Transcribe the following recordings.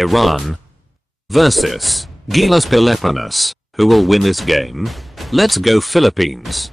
Iran versus Gilas Pilipinas. Who will win this game? Let's go Philippines.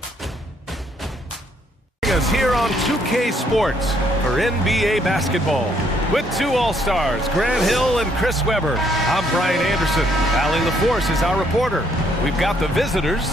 Here on 2K Sports for NBA basketball with two All-Stars, Grant Hill and Chris Webber. I'm Brian Anderson. Allie LaForce is our reporter. We've got the visitors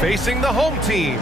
facing the home team.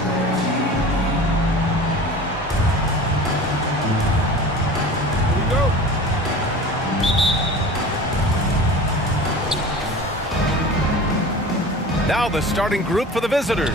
Now the starting group for the visitors.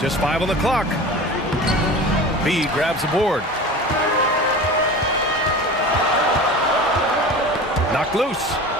Just five on the clock. B grabs the board. Knocked loose.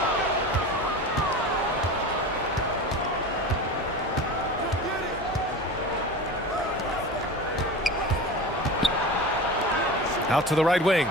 Out to the right wing.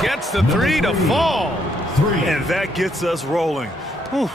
Gets the three to fall. Three. And that gets us rolling. Whew,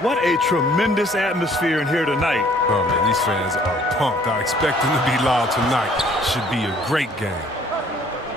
what a tremendous atmosphere in here tonight. Oh, man, these fans are pumped. I expect them to be loud tonight. Should be a great game.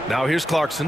Now here's Clarkson.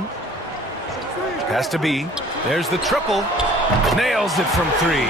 Has to be. There's the triple. Nails it from three.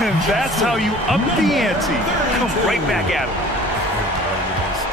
And that's how you up the ante. Come right back at him.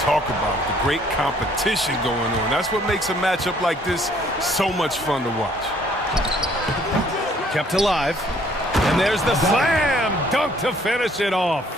Let's talk about it. The great competition going on. That's what makes a matchup like this so much fun to watch. Kept alive. And there's the slam dunk to finish it off.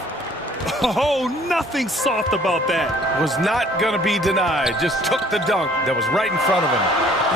Oh, nothing soft about that. Was not going to be denied. Just took the dunk that was right in front of him.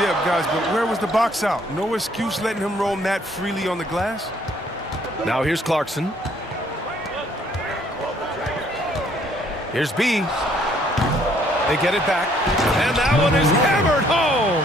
Yeah, guys, but where was the box out? No excuse letting him roam that freely on the glass? Now here's Clarkson. Here's B. They get it back. And that one is hammered home.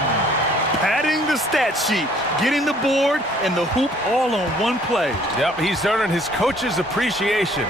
Padding the stat sheet, getting the board and the hoop all on one play. Yep, he's earning his coach's appreciation.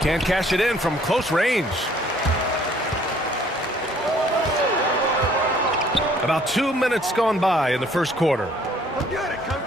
Can't cash it in from close range. About two minutes gone by in the first quarter. Come get it, come it.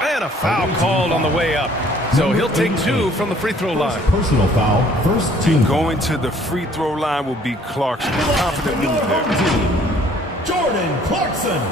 And a foul called on the way up. So he'll take two from the free throw line. Personal foul, first team. Going to the free throw line will be Clarkson. Confident move there. Jordan Clarkson.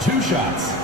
Two shots.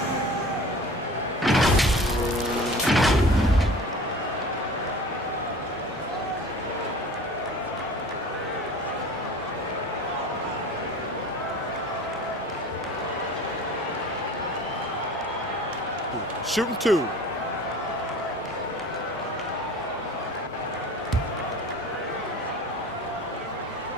Shooting two.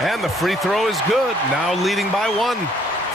And the free throw is good. Now leading by one.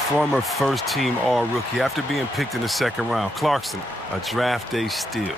Former first team all rookie after being picked in the second round. Clarkson, a draft day steal.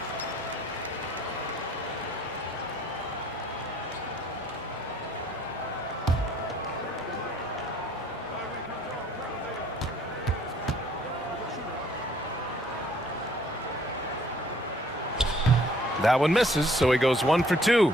That one misses, so he goes one for two.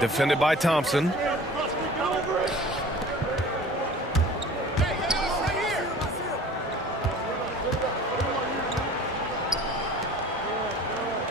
Defended by Thompson.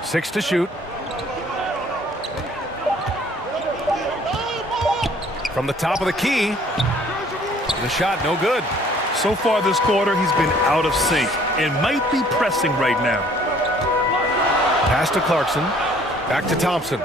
Six to shoot. From the top of the key. The shot no good. So far this quarter, he's been out of sync and might be pressing right now. Pass to Clarkson. Back to Thompson.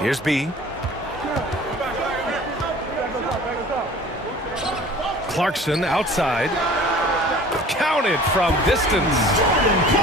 Here's B. Clarkson outside. Counted from distance.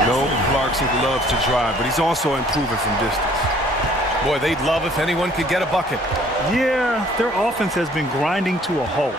No, Clarkson loves to drive, but he's also improving from distance. Boy, they'd love if anyone could get a bucket. Yeah, their offense has been grinding to a halt.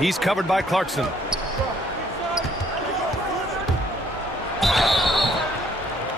He's covered by Clarkson.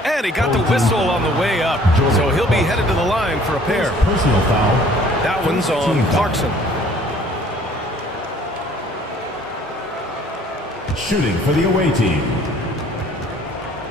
And he got the whistle on the way up. So he'll be headed to the line for a pair. Personal foul. That one's on. Clarkson. Shooting for the away team.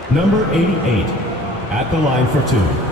Number 88. At the line for two.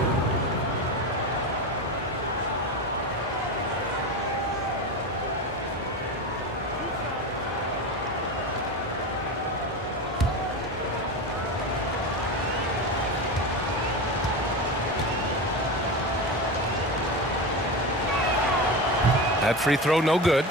That free throw, no good.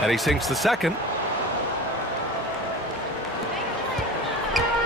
And he sinks the second.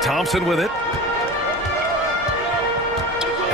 Thompson with it.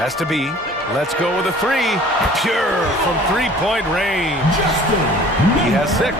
Has to be. Let's go with a three. Pure from three-point range. Justin. He has six.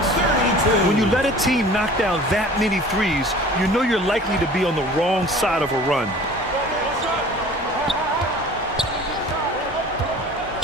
32. When you let a team knock down that many threes, you know you're likely to be on the wrong side of a run.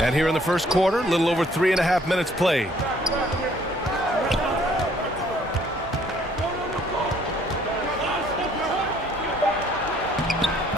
And here in the first quarter, a little over three and a half minutes played.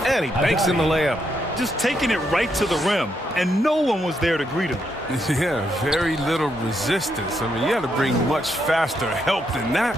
And he banks in the layup. Just taking it right to the rim, and no one was there to greet him. Yeah, very little resistance. I mean, you had to bring much faster help than that.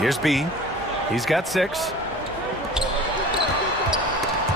Here's B. He's got six.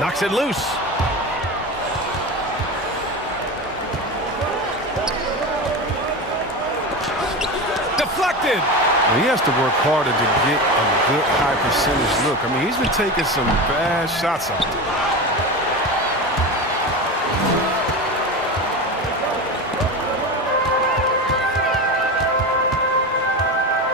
Knocks it loose. Deflected. Well, he has to work harder to get a good high percentage look. I mean, he's been taking some bad shots out there.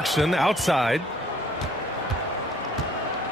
Clarkson outside.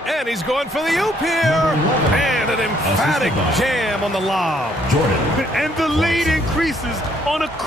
And he's going for the oop here. And an emphatic jam on the lob. Jordan. And the lead increases on a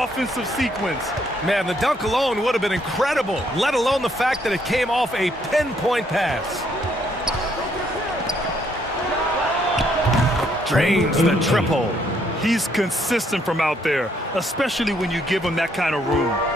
offensive sequence. Man, the dunk alone would have been incredible, let alone the fact that it came off a pinpoint pass. Drains the mm-hmm. triple. He's consistent from out there, especially when you give him that kind of room.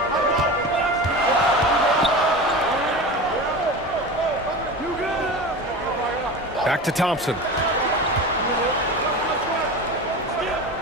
Back to Thompson.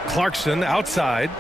Clarkson outside.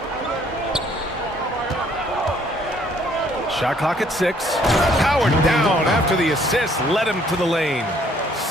Shot clock at six. Powered down after the assist led him to the lane.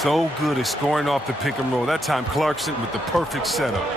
So good at scoring off the pick and roll. That time Clarkson with the perfect setup.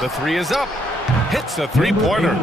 The three is up. Hits a three-pointer.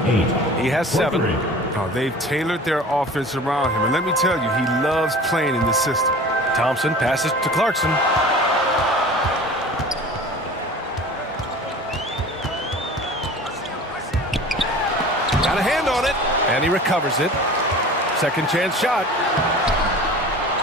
He has For seven. They've tailored their offense around him. And let me tell you, he loves playing in this system. Thompson passes to Clarkson. Got a hand on it, and he recovers it. Second chance shot.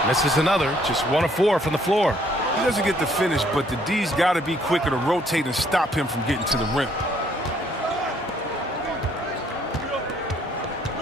Misses another, just one of four from the floor. He doesn't get the finish, but the D's got to be quicker to rotate and stop him from getting to the rim.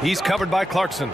He's covered by Clarkson.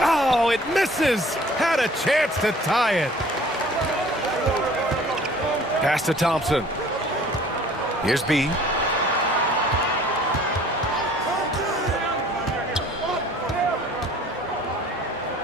Oh, it misses. Had a chance to tie it. Pass to Thompson. Here's B.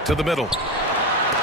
To the middle.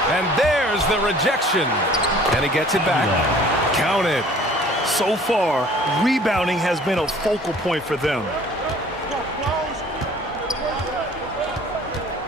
And there's the rejection. And he gets it back. Count it. So far, rebounding has been a focal point for them.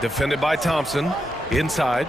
Defended by Thompson. Inside.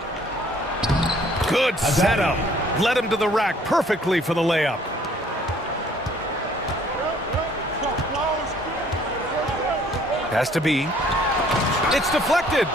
Good setup. Led him to the rack perfectly for the layup. Has to be. It's deflected.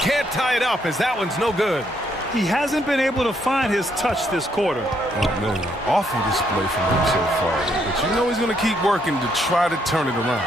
Can't tie it up as that one's no good. He hasn't been able to find his touch this quarter. Oh, man, awful display from him so far. But you know he's going to keep working to try to turn it around.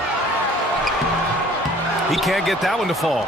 He can't get that one to fall.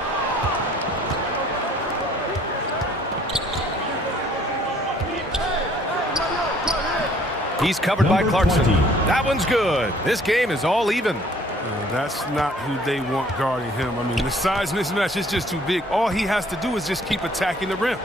He's covered by Clarkson. 20. That one's good. This game is all even. Uh, that's not who they want guarding him. I mean, the size mismatch is just too big. All he has to do is just keep attacking the rim.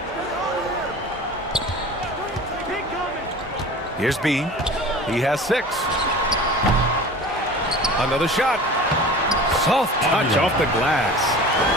Here's B. He has six. Another shot. Soft touch off the glass.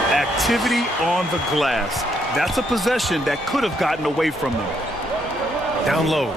Activity on the glass. That's a possession that could have gotten away from them. Down low.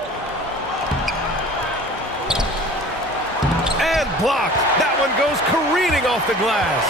And blocked. One goes careening off the glass.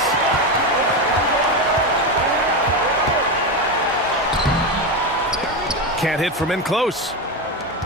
Can't hit from in close.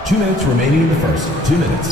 Two minutes remaining in the first. Two minutes.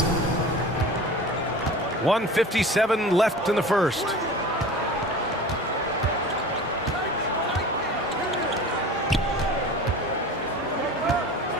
157 left in the first.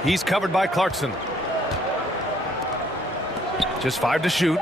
He's covered by Clarkson. Just five to shoot.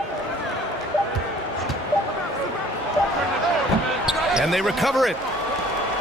And they recover it.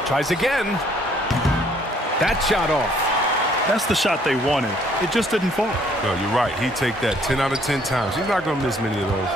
Tries again. That shot off. That's the shot they wanted. It just didn't fall. No, you're right. He'd take that 10 out of 10 times. He's not going to miss many of those.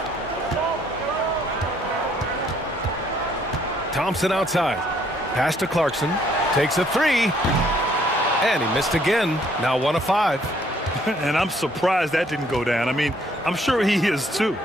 Thompson outside. Pass to Clarkson. Takes a three. And he missed again. Now one of five. and I'm surprised that didn't go down. I mean, I'm sure he is too.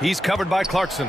He's covered by Clarkson.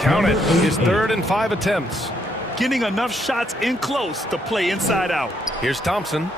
Count it. His third and five attempts. Getting enough shots in close to play inside out. Here's Thompson.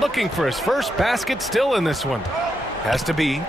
Looking for his first basket still in this one. Has to be.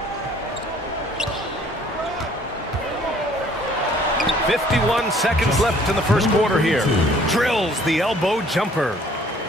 51 seconds left in the first quarter here. Drills the elbow jumper.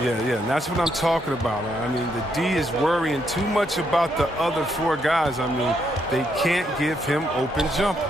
Yeah, yeah, and that's what I'm talking about. I mean, the D is worrying too much about the other four guys. I mean, they can't give him open jumpers.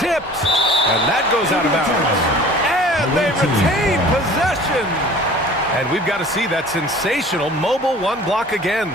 Tipped. And that goes out of bounds. And they retain possession. And we've got to see that sensational mobile one block again.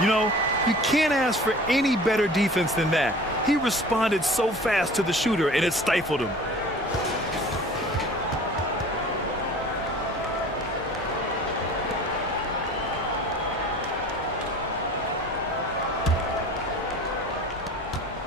You know, you can't ask for any better defense than that. He responded so fast to the shooter, and it stifled him.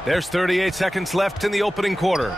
There's 38 seconds left in the opening quarter.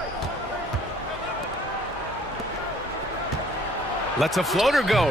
Lets a floater go.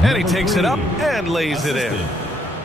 And he takes it up and lays it in.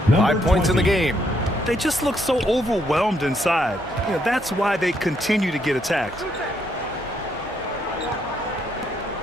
Five points in the game. They just look so overwhelmed inside. You know, that's why they continue to get attacked.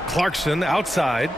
Clarkson outside.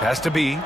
Has to be.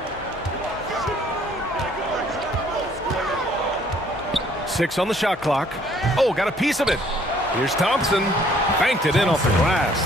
Six on the shot clock. Oh, got a piece of it. Here's Thompson. Banked it in off the glass.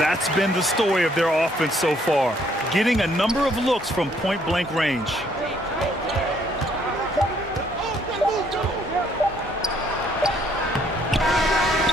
That's been the story of their offense so far, getting a number of looks from point-blank range.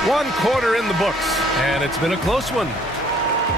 One quarter in the books, and it's been a close one.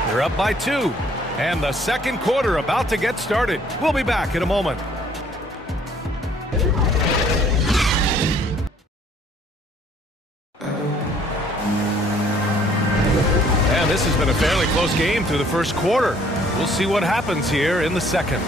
They're up by two, and the second quarter about to get started. We'll be back in a moment. Close game through the first quarter. We'll see what happens here in the second.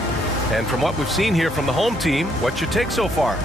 And from what we've seen here from the home team, what's your take so far?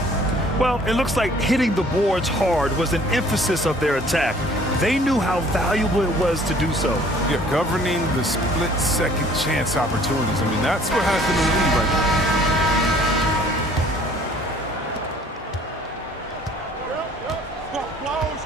Well, it looks like hitting the boards hard was an emphasis of their attack. They knew how valuable it was to do so. Yeah, governing the split second chance opportunities. I mean, that's what has them in the lead right now.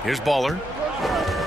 Here's Baller.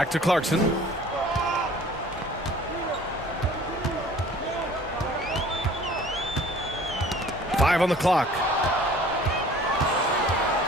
Back to Clarkson. Five on the clock.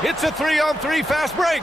It's a three-on-three fast break.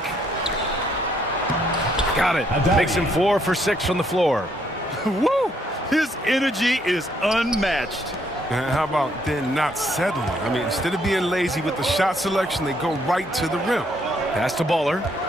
Got it. Makes him four for six from the floor. Woo! His energy is unmatched. And how about then not settling? I mean, instead of being lazy with the shot selection, they go right to the rim. Pass to Baller.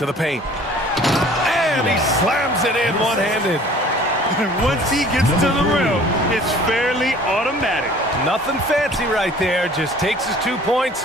To the paint. And he slams it in one-handed. Once he gets to the rim, it's fairly automatic. Nothing fancy right there. Just takes his two points,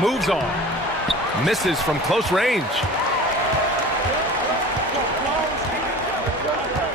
moves on. Misses from close range.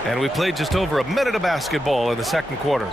And we played just over a minute of basketball in the second quarter.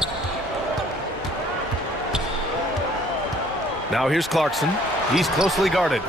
Now here's Clarkson. He's closely guarded.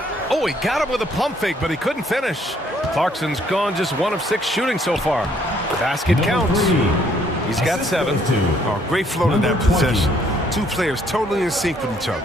Oh, he got him with a pump fake, but he couldn't finish. Clarkson's gone just one of six shooting so far. Basket Number counts. three. He's got Assist seven. goes Oh, great flow to that Number 20. possession. Two players totally in sync with each other.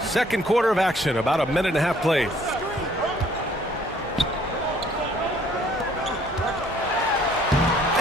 Second quarter of action, about a minute and a half played.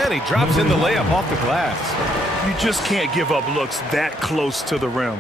And he drops in the layup off the glass. You just can't give up looks that close to the rim.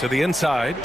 To the inside.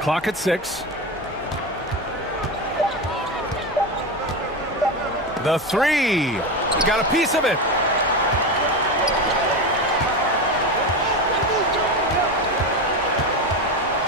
Clock at six. The three. Got a piece of it.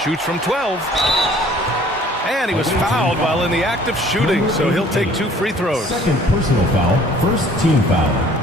Shoots from 12. And he was fouled while in the act of shooting, so he'll take two free throws. Second personal foul, first team foul.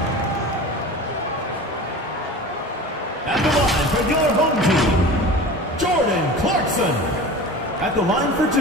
The line for two.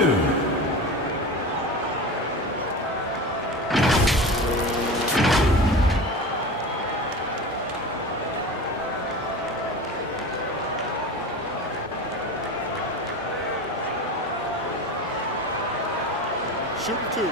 Shooting two.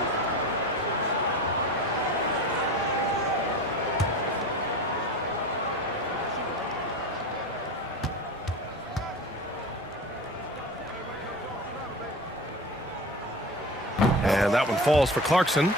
And that one falls for Clarkson.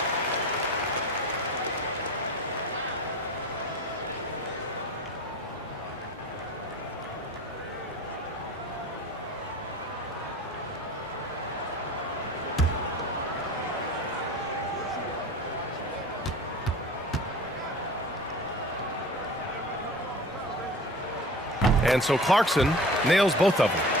And so Clarkson nails both of them.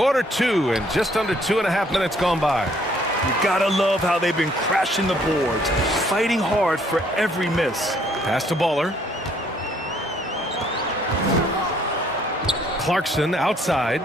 Quarter two and just under two and a half minutes gone by. You gotta love how they've been crashing the boards, fighting hard for every miss. Pass to Baller. Clarkson outside.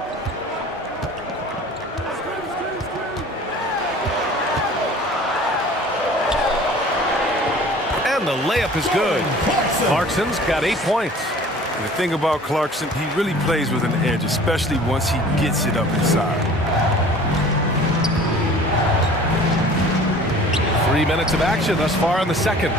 And the layup is good. Clarkson's got eight points. And the thing about Clarkson, he really plays with an edge, especially once he gets it up inside. Three minutes of action thus far in the second.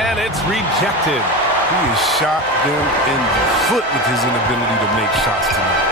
And it's rejected. He has shot them in the foot with his inability to make shots tonight.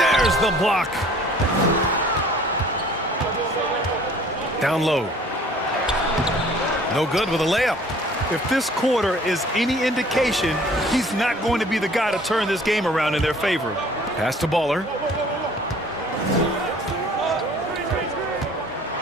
There's the block. Down low. No good with a layup. If this quarter is any indication, he's not going to be the guy to turn this game around in their favor. Pass to Baller.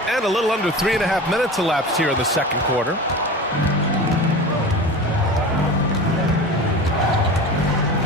And a little under three and a half minutes elapsed here in the second quarter.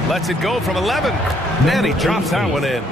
Lets it go from 11. And he drops that one in.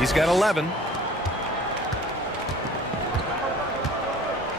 He's got 11.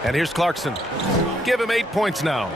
And here's Clarkson. Give him eight points now.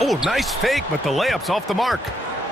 Oh, nice fake, but the layup's off the mark.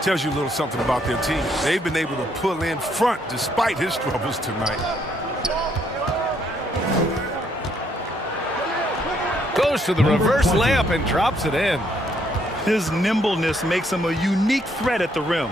Tells you a little something about their team. They've been able to pull in front despite his troubles tonight. Goes to the Number reverse 20. layup and drops it in. His nimbleness makes him a unique threat at the rim.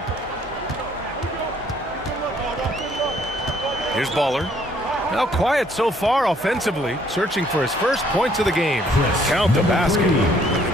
Here's Baller. Now quiet so far offensively, searching for his first points of the game. Chris, Count the basket. three.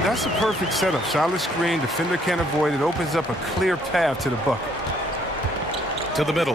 That's a perfect setup. Solid screen, defender can't avoid it. Opens up a clear path to the bucket. To the middle.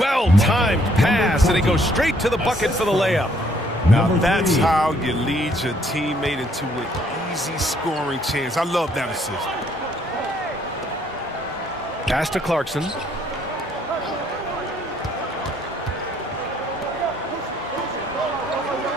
Well-timed pass, and he goes straight to the bucket for the layup. Now that's how you lead your teammate into an easy scoring chance. I love that assist. Pass to Clarkson.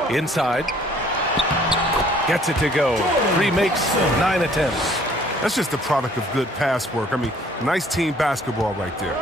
Inside. Gets it to go. Three makes, nine attempts. That's just the product of good pass work. I mean, nice team basketball right there.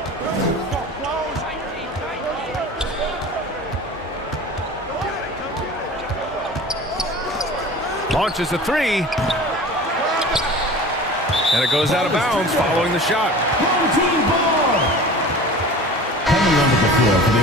Launches a three. And it goes out of bounds following the shot. Home team ball. Coming onto the floor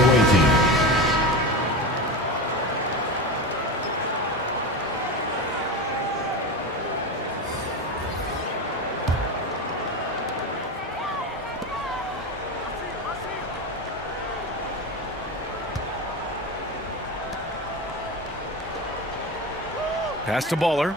Pass to Baller.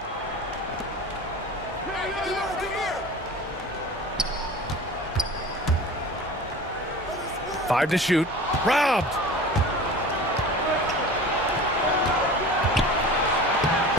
Five to shoot. Robbed.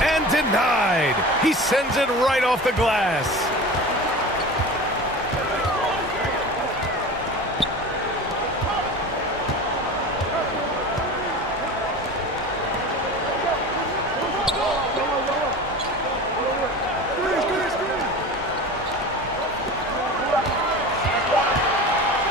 And denied. He sends it right off the glass.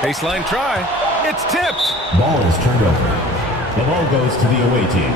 Baseline try. It's tipped. Ball is turned over. The ball goes to the away team.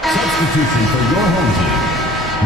Substitution for your home team.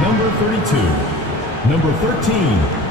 Number 32. Number 13.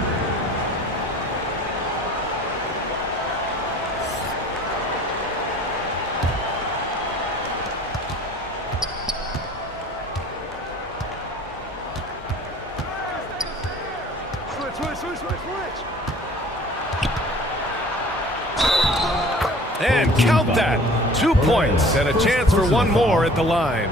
At the line.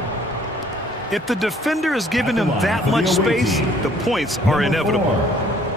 If the defender is giving him that much space, the points are inevitable.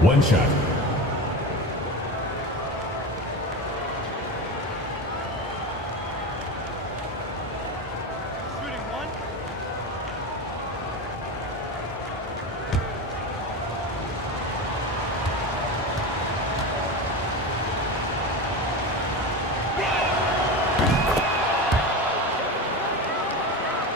One shot.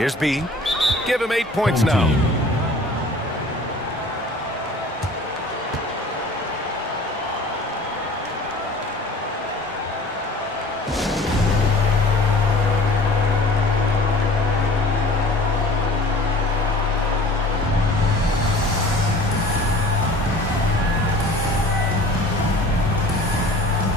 Here's B. Give him eight points now.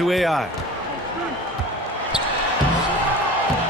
To AI.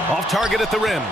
Off target at the rim.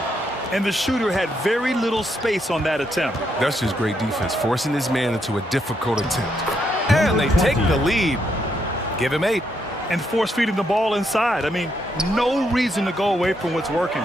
And the shooter had very little space on that attempt. That's just great defense, forcing this man into a difficult attempt. And they take the lead. Give him eight. And force feeding the ball inside. I mean, no reason to go away from what's working.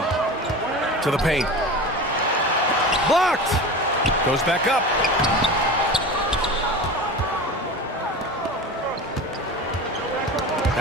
To the paint. Blocked. Goes back up.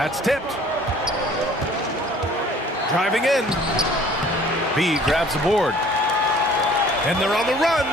That's tipped. Driving in. B grabs the board. And they're on the run.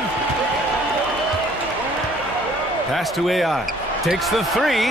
Pass to AI. Takes the three.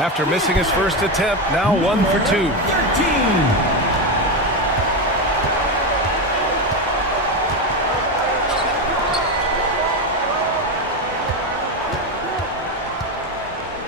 After missing his first attempt, now one for two.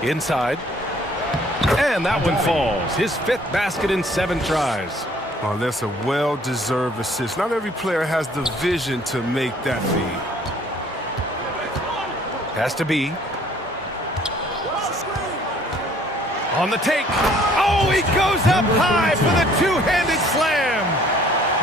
13. inside. And that one falls. His fifth basket in seven tries. Oh, that's a well-deserved assist. Not every player has the vision to make that feed. Has to be. On the take. Oh, he goes up high for the two-handed slam.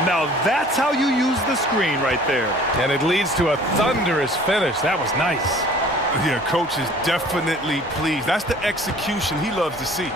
Now that's how you use the screen right there. And it leads to a thunderous finish. That was nice. Yeah, coach is definitely pleased. That's the execution he loves to see.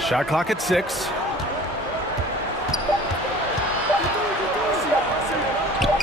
Shot clock at six.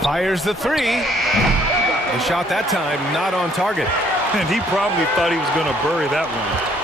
Fires the three. The shot that time not on target. And he probably thought he was going to bury that one.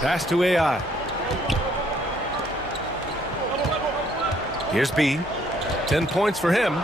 Pass to AI. Here's B. 10 points for him.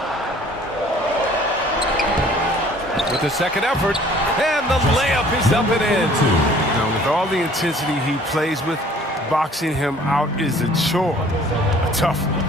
With the second effort. And the layup is up and in. Now, with all the intensity he plays with, boxing him out is a chore. A tough one.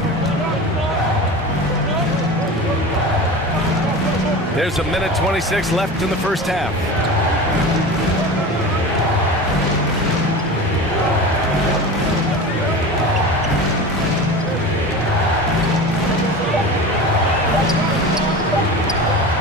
There's a minute 26 left in the first half.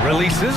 Releases.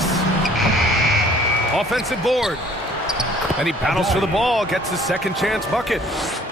Offensive board. And he battles for the ball, gets his second chance bucket.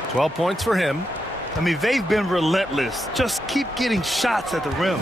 12 points for him. I mean, they've been relentless. Just keep getting shots at the rim.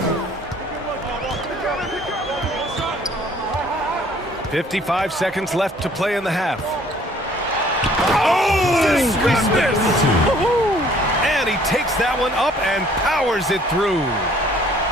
55 seconds left to play in the half. Oh! And he takes that one up and powers it through.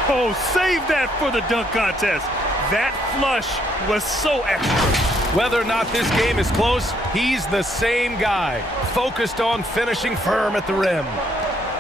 Oh, save that for the dunk contest. That flush was so extra. Whether or not this game is close, he's the same guy, focused on finishing firm at the rim.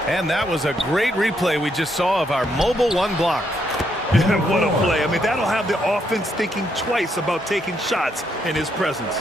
And that was a great replay we just saw of our mobile one block. what a play. I mean, that'll have the offense thinking twice about taking shots in his presence.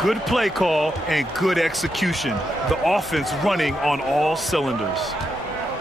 Good play call and good execution. The offense running on all cylinders.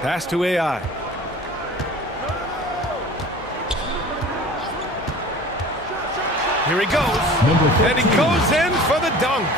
Pass to AI. Here he goes. And he goes in for the dunk.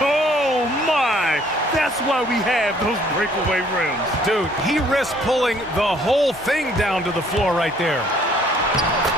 Oh, my. That's why we have those breakaway rims. Dude, he risked pulling the whole thing down to the floor right there.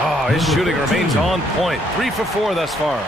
Oh, his shooting remains on point. Three for four thus far.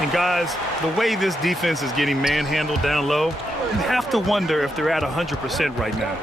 And guys, the way this defense is getting manhandled down low, you have to wonder if they're at 100% right now.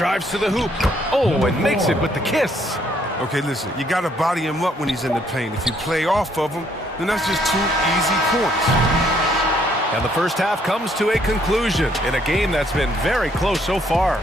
Drives to the hoop. Oh, and makes it with the kiss. Okay, listen, you got to body him up when he's in the paint. If you play off of him, then that's just two easy points. And the first half comes to a conclusion in a game that's been very close so far.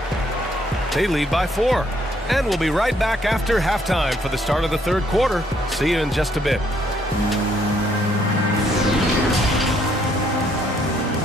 They lead by four. And we'll be right back after halftime for the start of the third quarter. See you in just a bit.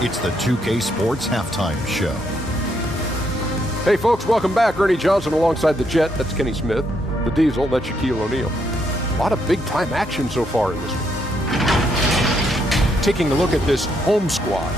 It's the 2K Sports Halftime Show. Hey, folks, welcome back. Ernie Johnson alongside the Jet. That's Kenny Smith. The Diesel. That's Shaquille O'Neal. A lot of big time action so far in this one. Taking a look at this home squad.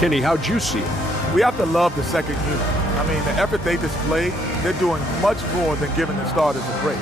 Kenny, how'd you see it? We have to love the second unit. I mean, the effort they displayed, they're doing much more than giving the starters a break.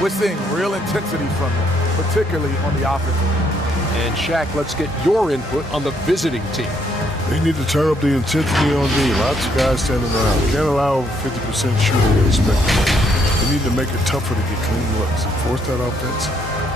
We're seeing real intensity from them, particularly on the offensive. And Shaq, let's get your input on the visiting team. They need to turn up the intensity on D. Lots of guys standing around. Can't allow 50% shooting in this. They need to make it tougher to get clean looks and force that offense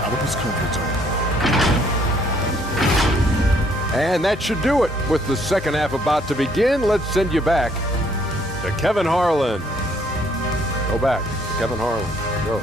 out of his comfort zone. And that should do it. With the second half about to begin, let's send you back to Kevin Harlan. Go back Kevin Harlan. Go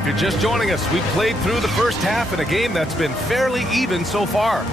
if you're just joining us, we played through the first half in a game that's been fairly even so far.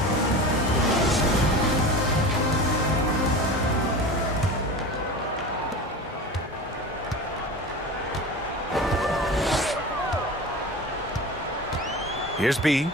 Here's B.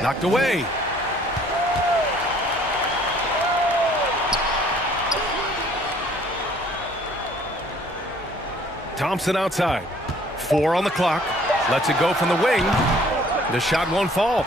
Knocked away. Thompson outside. Four on the clock. Lets it go from the wing. The shot won't fall.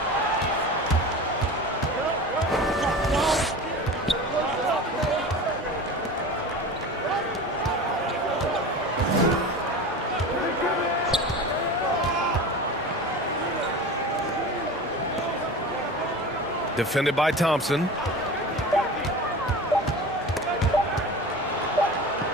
Defended by Thompson.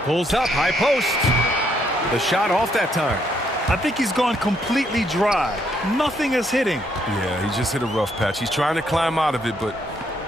Pulls up, high post. The shot off that time. I think he's gone completely dry. Nothing is hitting. Yeah, he just hit a rough patch. He's trying to climb out of it, but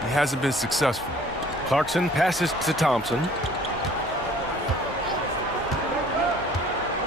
he hasn't been successful. Clarkson passes to Thompson.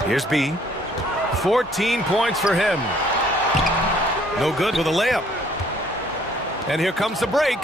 Here's B. 14 points for him. No good with a layup. And here comes the break.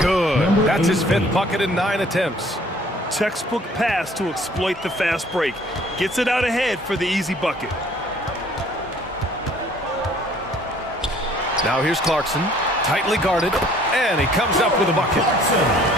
Good. That's his fifth bucket in nine attempts. Textbook pass to exploit the fast break. Gets it out ahead for the easy bucket. Now here's Clarkson. Tightly guarded. And he comes up with a bucket.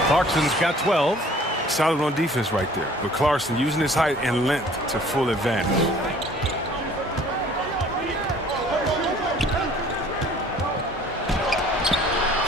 Clarkson's got 12. Solid on defense right there. But Clarkson using his height and length to full advantage.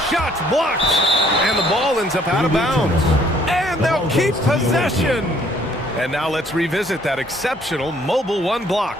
Shots blocked. And the ball ends up out of bounds. And they'll keep possession. And now let's revisit that exceptional Mobile One block.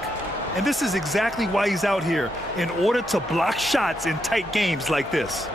And this is exactly why he's out here, in order to block shots in tight games like this.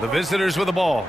The visitors with the ball.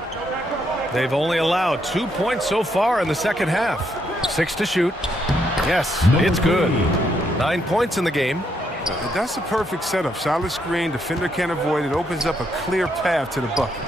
They've only allowed two points so far in the second half. Six to shoot. Yes, it's good. Nine points in the game. That's a perfect setup. Solid screen, defender can't avoid it. Opens up a clear path to the bucket.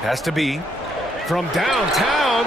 Has to be. From downtown.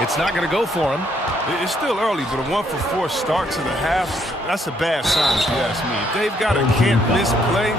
It's not going to go for him. It's still early, but a one for four start to the half, that's a bad sign if you ask me. If they've got a can't miss play,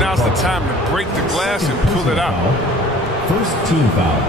now's the time to break the glass and pull it out. First team foul.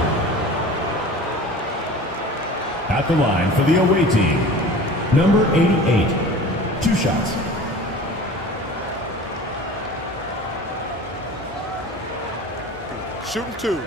At the line for the away team, number 88. Two shots. Shooting two.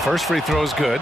First free throw is good.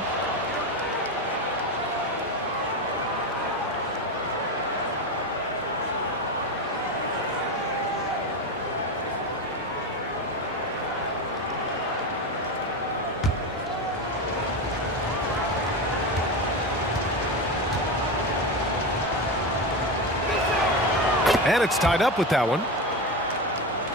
And it's tied up with that one.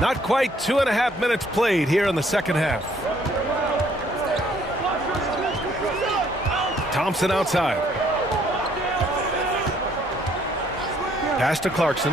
Not quite two and a half minutes played here in the second half. Thompson outside. Pass to Clarkson.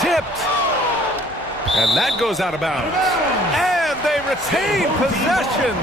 Tipped. And that goes out of bounds. And they retain possession.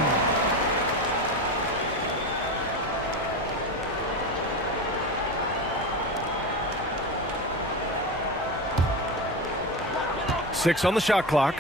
Six on the shot clock.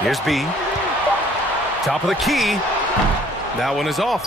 Here's B. Top of the key. That one is off.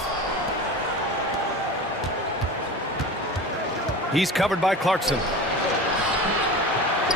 He's covered by Clarkson.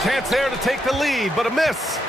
Chance there to take the lead, but a miss.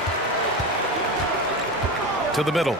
To the middle.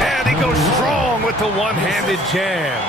And he goes strong with the one-handed jam.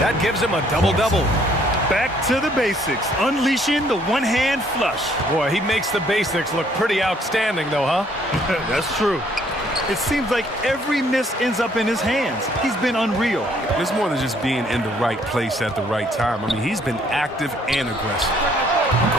That gives him a double-double. Back to the basics, unleashing the one-hand flush. Boy, he makes the basics look pretty outstanding, though, huh? That's true. It seems like every miss ends up in his hands. He's been unreal. It's more than just being in the right place at the right time. I mean, he's been active and aggressive.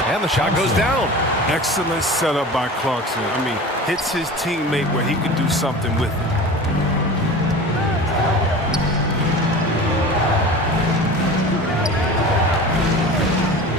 And the shot goes down. Excellent setup by Clarkson. I mean, hits his teammate where he can do something with it.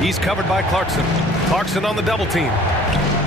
He's covered by Clarkson. Clarkson on the double team.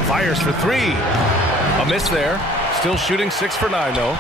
Fires for three. A miss there. Still shooting six for nine, though.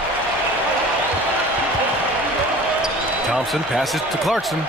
Thompson passes to Clarkson.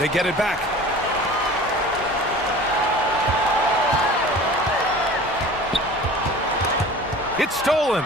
They get it back. It's stolen.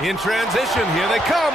In transition, here they come.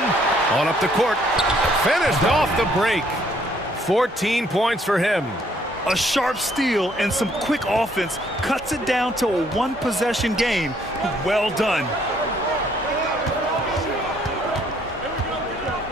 On up the court. Finished off the break. 14 points for him. A sharp steal and some quick offense cuts it down to a one-possession game. Well done.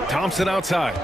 Thompson outside.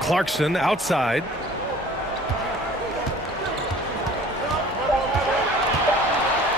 Clarkson outside.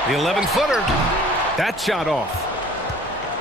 The 11-footer. That shot off.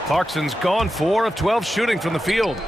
Clarkson's gone 4 of 12 shooting from the field.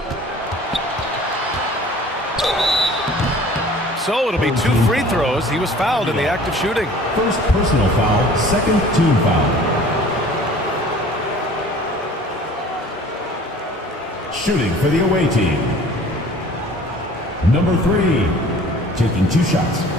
So it'll be two free throws. He was fouled in the act of shooting. First personal foul, second team foul. Shooting for the away team. Number three, taking two shots.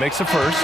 Makes a first.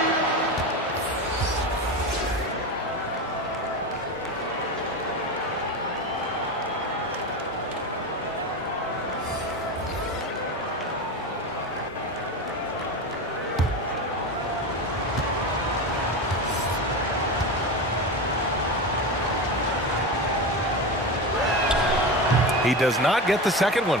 He does not get the second one.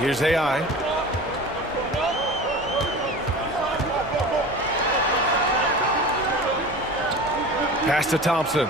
Here's AI. Pass to Thompson.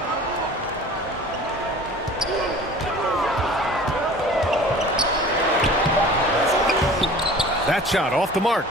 That shot off the mark.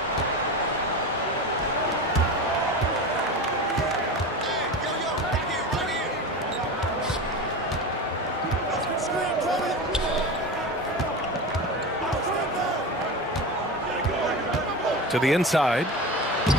To the inside.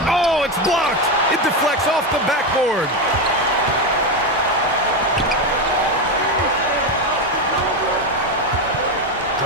Oh, it's blocked. It deflects off the backboard.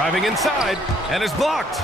Driving inside and is blocked.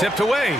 Tipped away.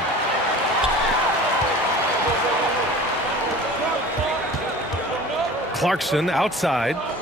Clarkson outside.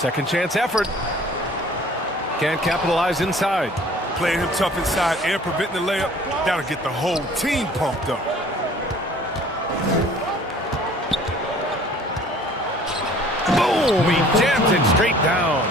Second chance effort. Can't capitalize inside. Playing him tough inside and preventing the layup, that'll get the whole team pumped up. Boom! He jams it straight down.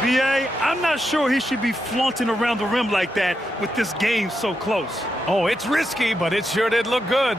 BA, I'm not sure he should be flaunting around the rim like that with this game so close. Oh, it's risky, but it sure did look good.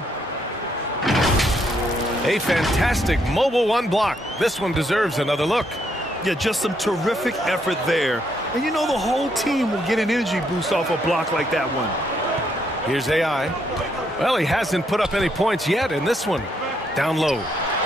A fantastic mobile one block. This one deserves another look. Yeah, just some terrific effort there. And you know the whole team will get an energy boost off a block like that one. Here's AI. Well, he hasn't put up any points yet in this one. Down low.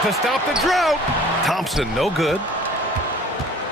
To stop the drought. Thompson, no good.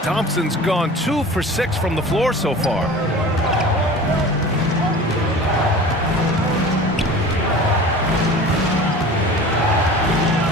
Thompson's gone two for six from the floor so far.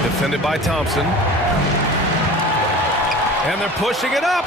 Defended by Thompson. And they're pushing it up.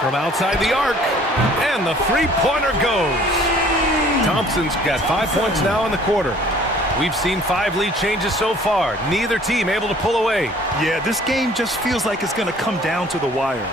From outside the arc. And the three-pointer goes. Thompson's got five points now in the quarter. We've seen five lead changes so far. Neither team able to pull away. Yeah, this game just feels like it's going to come down to the wire.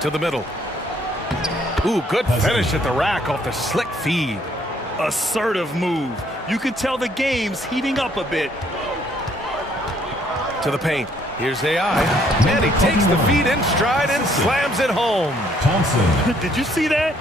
To the middle. Ooh, good finish at the rack off the slick feed. Assertive move. You can tell the game's heating up a bit. To the paint. Here's AI. And he takes the feed in stride and slams it home. Thompson. Did you see that?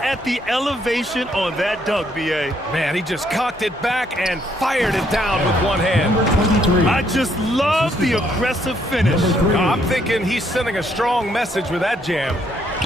Look at the elevation on that dunk, B.A. Man, he just cocked it back and fired it down with one hand. Number 23. I just love the aggressive finish. Number. I'm thinking he's sending a strong message with that jam.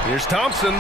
Here's Thompson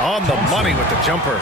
on the money with the jumper.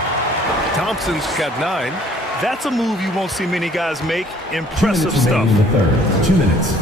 Thompson's got nine. That's a move you won't see many guys make. Two Impressive minutes stuff. in the third. Two minutes.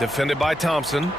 Defended by Thompson.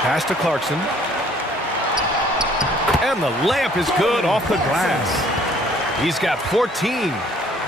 Pass to Clarkson. And the layup is good off the glass. He's got 14.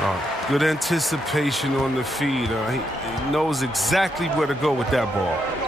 Oh, good anticipation on the feed. Uh, he, he knows exactly where to go with that ball.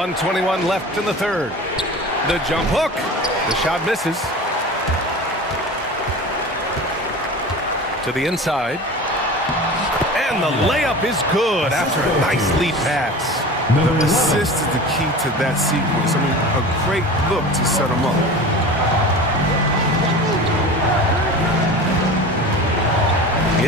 One twenty-one left in the third. The jump hook. The shot misses. To the inside. And the layup is good after a nice lead pass. Number 11. Assist is the key to that sequence. I mean, a great look to set him up.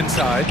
Inside.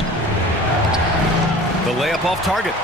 The layup off target.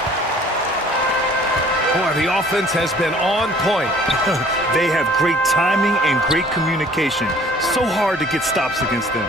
Boy, the offense has been on point. They have great timing and great communication. So hard to get stops against them.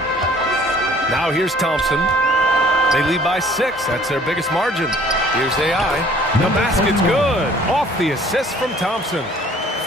Now here's Thompson. They lead by six. That's their biggest margin. Here's AI. The basket's good. Off the assist from Thompson.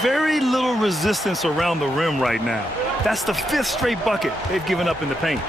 Very little resistance around the rim right now. That's the fifth straight bucket they've given up in the paint.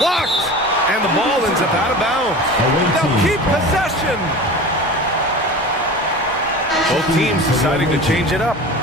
Blocked. And the ball ends up out of bounds. They'll keep possession. Both teams deciding to change it up.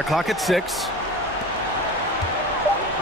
Shot clock at six.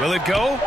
Will it go?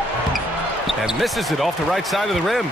And misses it off the right side of the rim.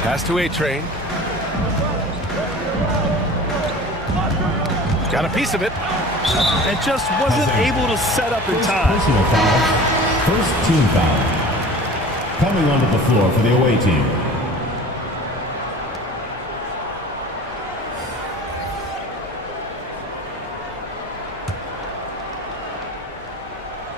Pass to A-Train. Got a piece of it. And just wasn't able to set up in time. personal foul. First team foul. Coming onto the floor for the away team.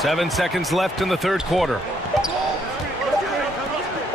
Seven seconds left in the third quarter.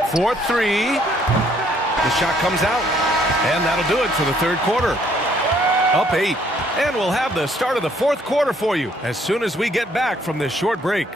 4-3. The shot comes out. And that'll do it for the third quarter. Up eight. And we'll have the start of the fourth quarter for you as soon as we get back from this short break.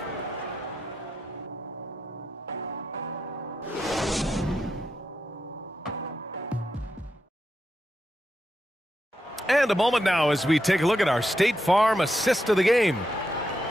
And a moment now as we take a look at our State Farm assist of the game.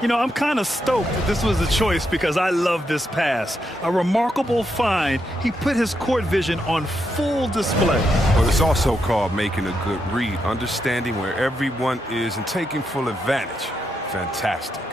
You know, I'm kind of stoked that this was a choice because I love this pass. A remarkable find. He put his court vision on full display. But it's also called making a good read, understanding where everyone is and taking full advantage. Fantastic.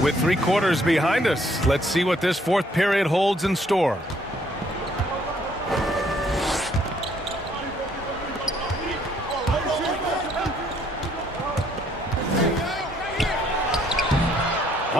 With three quarters behind us, let's see what this fourth period holds in store.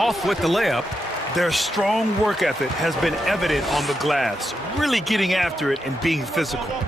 Off with the layup. Their strong work ethic has been evident on the glass, really getting after it and being physical. It's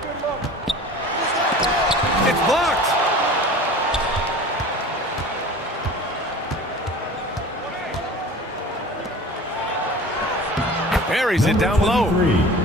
blocked. buries it down low.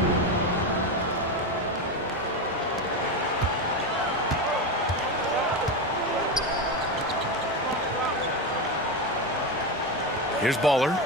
Here's Baller.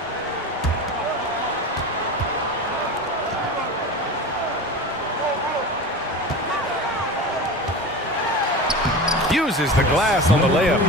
Uses the glass on the layup.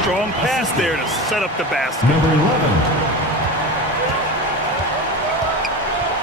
Strong pass there to set up the basket. Number 11.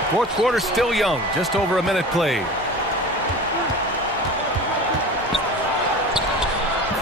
Fourth quarter still young, just over a minute played.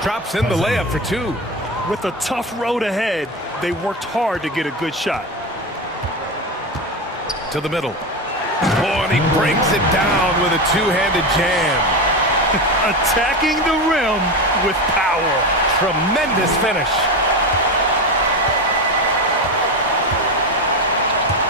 Drops in the layup for two. With a tough road ahead, they worked hard to get a good shot. To the middle. Oh, and he brings it down with a two-handed jam. Attacking the rim with power. Tremendous finish.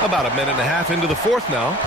About a minute and a half into the fourth now.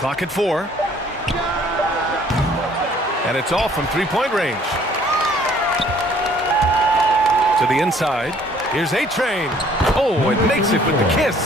Clock at four. And it's all from three-point range. To the inside. Here's A-Train. Oh, it makes it with the kiss.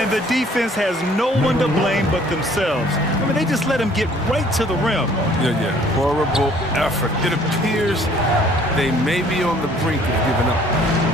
And the defense has no one to blame but themselves. I mean, they just let him get right to the rim. Yeah, yeah. Horrible effort. It appears they may be on the brink of giving up.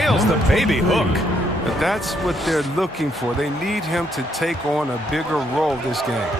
Nails the baby hook. But that's what they're looking for. They need him to take on a bigger role this game.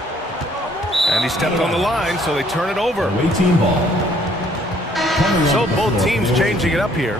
And he stepped on the line, so they turn it over. Away team ball. So both teams changing it up here.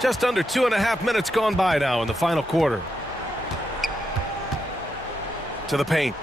Just under two and a half minutes gone by now in the final quarter. To the paint.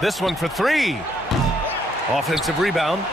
This one for three. Offensive rebound.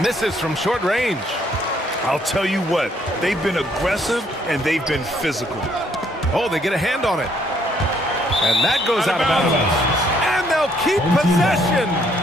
Misses from short range. I'll tell you what, they've been aggressive and they've been physical. Oh, they get a hand on it. And that goes out, Out of of bounds. And they'll keep possession.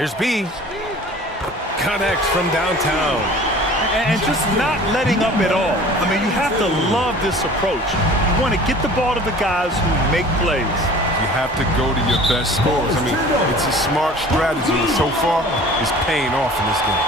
Here's B. Connects from downtown. And just not letting up at all. I mean, you have to love this approach. You want to get the ball to the guys who make plays. You have to go to your best scorers. I mean, it's a smart strategy, and so far, it's paying off in this game.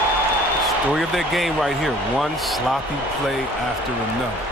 Story of their game right here. One sloppy play after another.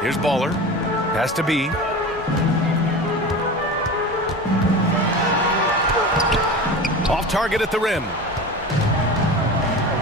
Here's Baller. Has to be. Off target at the rim.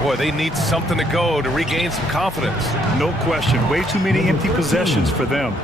Boy, they need something to go to regain some confidence. No question. Way too many empty possessions for them.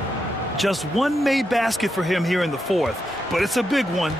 Just one made basket for him here in the fourth, but it's a big one.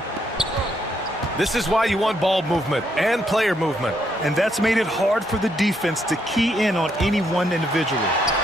This is why you want ball movement and player movement. And that's made it hard for the defense to key in on any one individual.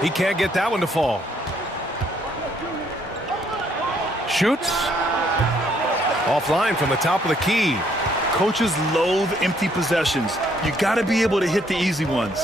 He can't get that one to fall. Shoots. Offline from the top of the key. Coaches loathe empty possessions. You got to be able to hit the easy ones.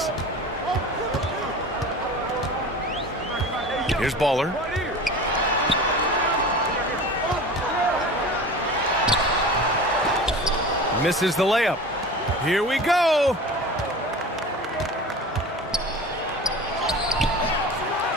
Here's Baller. Misses the layup. Here we go.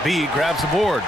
Grabs the board.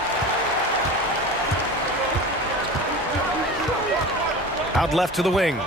Out left to the wing.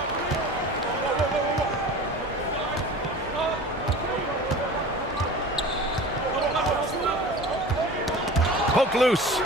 Poke loose.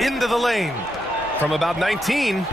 Into the lane. From about 19.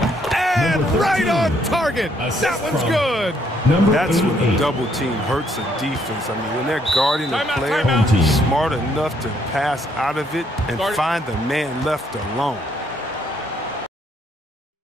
And right on target. That one's good. Number That's when the double team hurts a defense. I mean, when they're guarding the Timeout, player timeout. Smart enough to pass out of it and Start it. find the man left alone.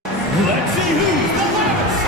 Let's see who's the loudest.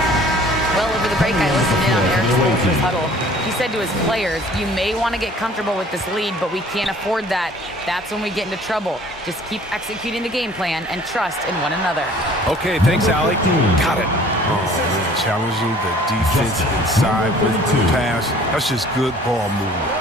Well, over the break, I listened in on Erik Spoelstra's huddle. He said to his players, you may want to get comfortable with this lead, but we can't afford that. That's when we get into trouble. Just keep executing the game plan and trust in one another. Okay, thanks, Number Allie. Got it. Oh, man, challenging the defense inside with the pass. That's just good ball movement.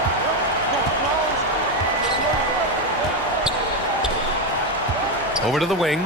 Over to the wing.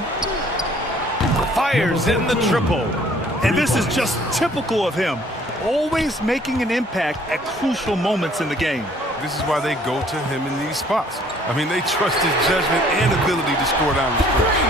Fires in the triple. And this is just typical of him. Always making an impact at crucial moments in the game. This is why they go to him in these spots. I mean, they trust his judgment and ability to score down the stretch.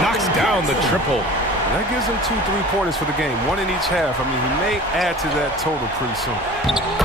Knocks down the triple. And That gives him two three-pointers for the game, one in each half. I mean, he may add to that total pretty soon.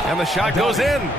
And the shot goes in.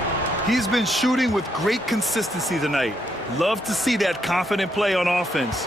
He's been shooting with great consistency tonight. Love to see that confident play on offense.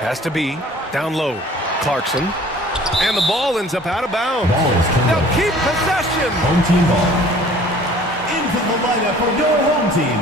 Has to be. Down low. Clarkson. And the ball ends up out of bounds. Ball is coming. They'll keep possession. Home team ball. Into the lineup for your home team,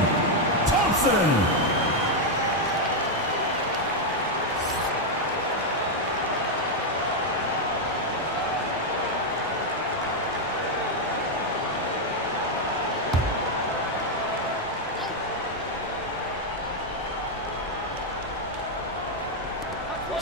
Thompson.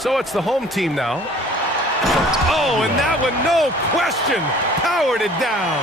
So it's the home team now. Oh, and that one, no question, powered it down.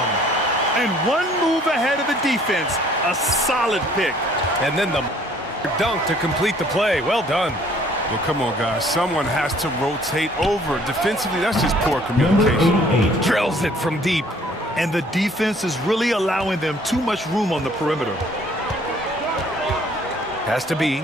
And one move ahead of the defense. A solid pick. And then the dunk to complete the play. Well done. Well, come on, guys. Someone has to rotate over. Defensively, that's just poor communication. Drills it from deep. And the defense is really allowing them too much room on the perimeter. Has to be.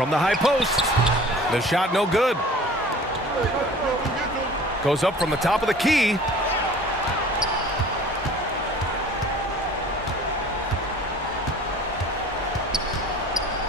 From the high post. The shot no good. Goes up from the top of the key.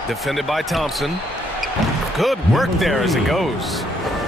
Defended by Thompson. Good work there as it goes.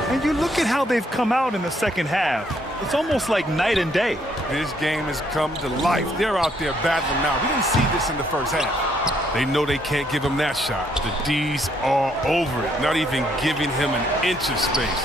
And you look at how they've come out in the second half. It's almost like night and day. This game has come to life. They're out there battling now. We didn't see this in the first half. They know they can't give him that shot. The D's are over it, not even giving him an inch of space.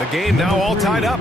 The game now all tied up.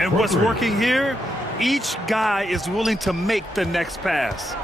And what's working here? Each guy is willing to make the next pass.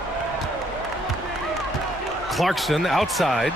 Clarkson outside.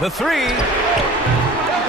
The three.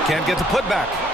Can't get the putback.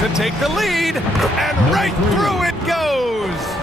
To take the lead, and right through it goes.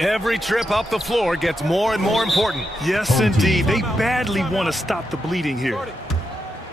Every trip up the floor gets more and more important. Yes, oh, indeed. They badly want to stop the bleeding here.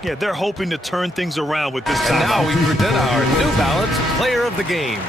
Yeah, they're hoping to turn things around with this And now we present our New Balance Player of the Game.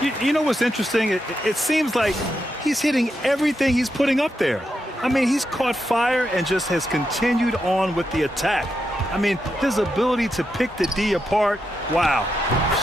You, you know what's interesting? It, it seems like he's hitting everything he's putting up there. I mean, he's caught fire and just has continued on with the attack. I mean, his ability to pick the D apart, wow.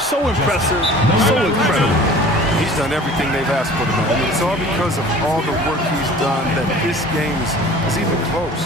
So impressive, so incredible. He's done everything they've asked for tonight. I mean, it's all because of all the work he's done that this game is, is even close.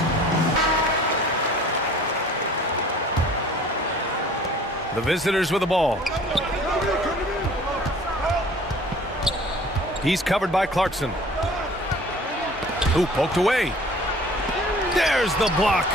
The visitors with the ball. He's covered by Clarkson. Who poked away. There's the block.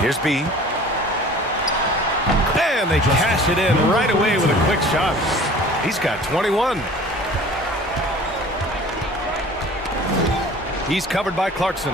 Here's B. And they cash it in right away with a quick shot. He's got 21. He's covered by Clarkson.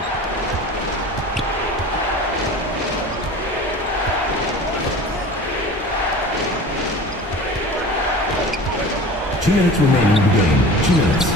Two minutes remaining in the game. Two minutes.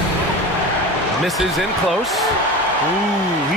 Misses in close. Ooh,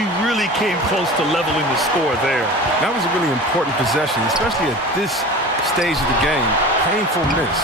really came close to leveling the score there. That was a really important possession, especially at this stage of the game. Painful miss.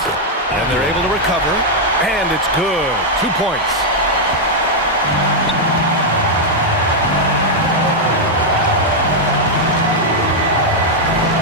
And they're able to recover. And it's good. Two points.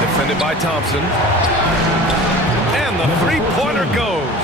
Defended by Thompson. And the three-pointer goes.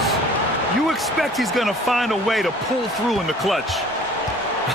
You expect he's going to find a way to pull through in the clutch.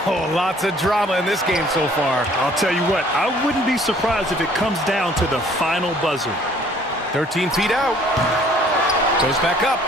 Oh, lots of drama in this game so far. I'll tell you what, I wouldn't be surprised if it comes down to the final buzzer. 13 feet out. Goes back up.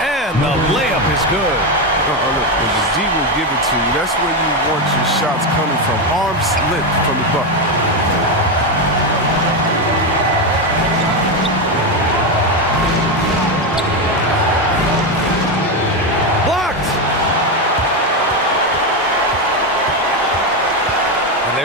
And the layup is good. Uh, look, if the D will give it to you, that's where you want your shots coming from. Arms length from the bucket.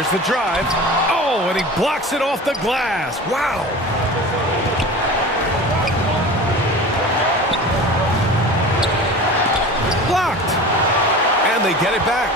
There's the drive. Oh, and he blocks it off the glass. Wow. Blocked. And they get it back.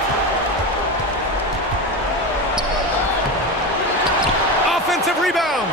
Offensive rebound.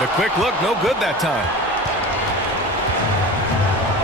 The quick look, no good that time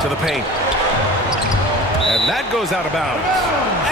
to the paint. And that goes out of bounds.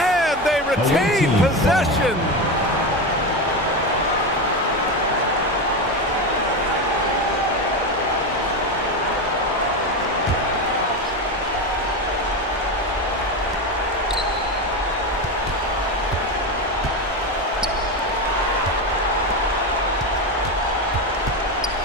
And they retain possession.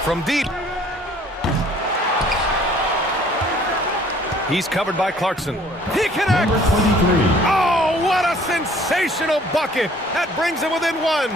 From deep. He's covered by Clarkson. He connects. Oh, what a sensational bucket. That brings him within one.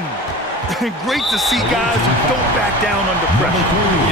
Great to see guys who don't back down under pressure.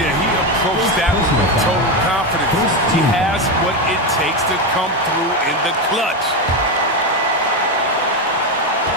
Yeah, he approached that with total confidence. He has what it takes to come through in the clutch.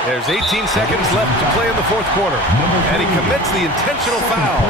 There's 18 seconds left to play in the fourth quarter. And he commits the intentional foul.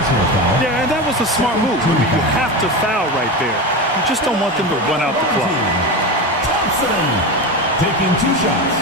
Yeah, and that was a smart move. I mean, you have to foul right there. You just don't want them to run out the clock. Thompson taking two shots.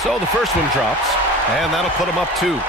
So the first one drops, and that'll put him up two.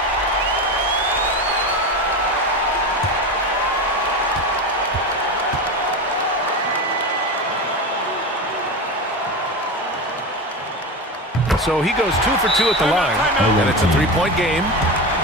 So he goes two for two at the line, and it's a three-point game.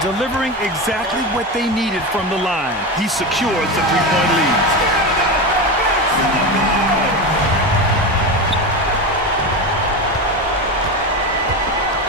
Delivering exactly what they needed from the line. He secures the three-point lead.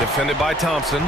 Defended by Thompson.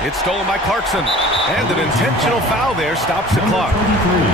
It's stolen by Clarkson. And an intentional foul there stops the clock.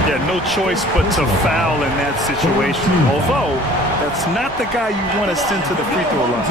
Yeah, no choice but to foul in that situation. Although, that's not the guy you want to send to the free throw line.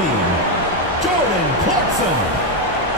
Jordan Clarkson,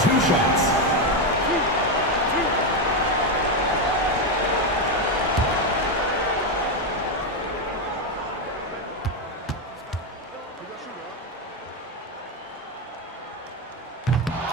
two shots.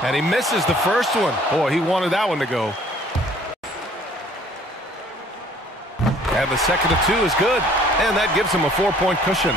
And he misses the first one. Boy, he wanted that one to go. And the second of two is good. And that gives him a four-point cushion.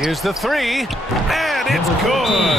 Here's the three. And it's good.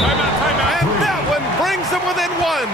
And that one brings him within one.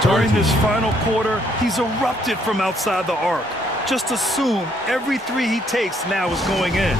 During this final quarter, he's erupted from outside the arc. Just assume every three he takes now is going in.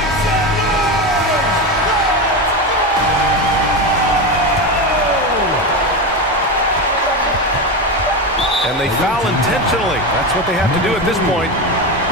And they foul intentionally. That's what they have to do at this point.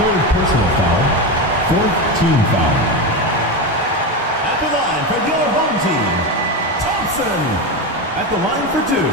Third personal foul. Fourth team foul. At the line for your home team, Thompson. At the line for two.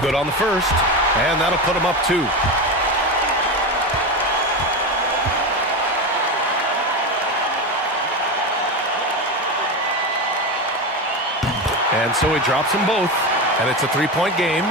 Good on the first, and that'll put him up two. And so he drops them both, and it's a three-point game.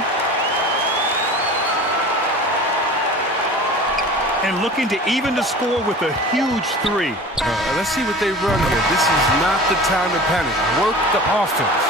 and looking to even the score with a huge three. Uh, let's see what they run here. This is not the time to panic. Work the offense.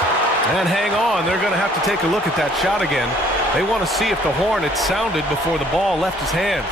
And hang on, they're going to have to take a look at that shot again. They want to see if the horn had sounded before the ball left his hands.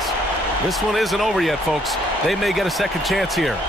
This one isn't over yet, folks. They may get a second chance here.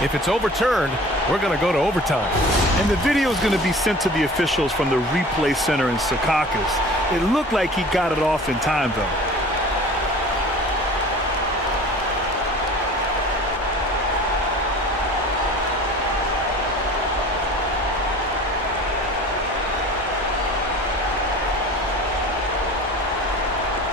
If it's overturned, we're going to go to overtime. And the video is going to be sent to the officials from the replay center in Secaucus. It looked like he got it off in time, though.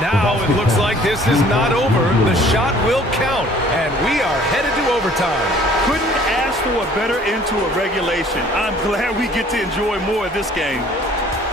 Now it looks like this is not over. The shot will count, and we are headed to overtime. Couldn't ask for a better end to a regulation. I'm glad we get to enjoy more of this game.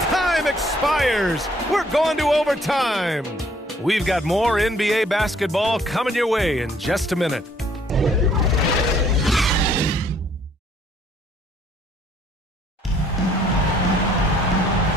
Time expires. We're going to overtime. We've got more NBA basketball coming your way in just a minute.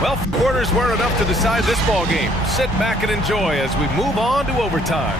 Well, quarters weren't enough to decide this ball game. Sit back and enjoy as we move on to overtime.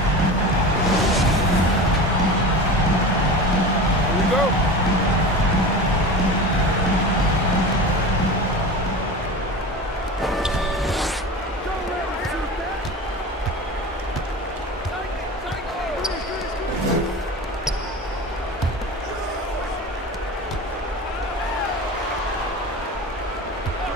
Here we go.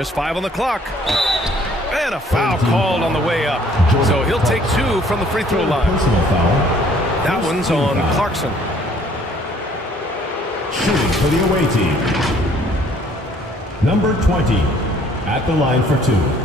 Just five on the clock. And a foul called on the way up. So he'll take two from the free throw line. That one's on Clarkson. Shooting for the away team. Number 20 at the line for two.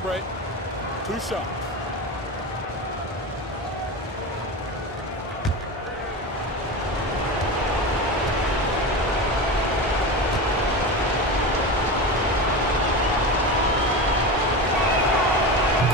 A break. Two shots.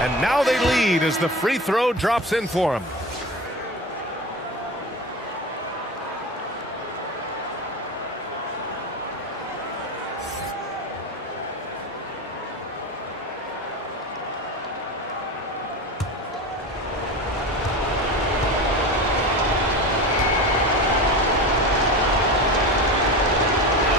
And now they lead as the free throw drops in for him.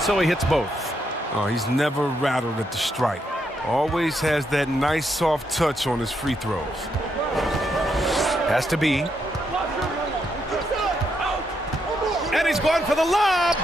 And so he hits both. Oh, he's never rattled at the strike. Always has that nice soft touch on his free throws. Has to be. And he's going for the lob.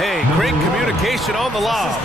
Hey, great communication on the lob.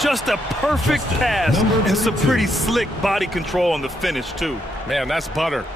Just a perfect pass and some pretty slick body control on the finish, too. Man, that's butter.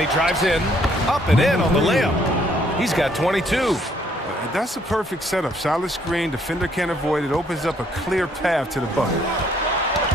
And he drives in, up and in on the layup. He's got 22. Uh, That's a perfect setup. Solid screen, defender can't avoid it. Opens up a clear path to the bucket.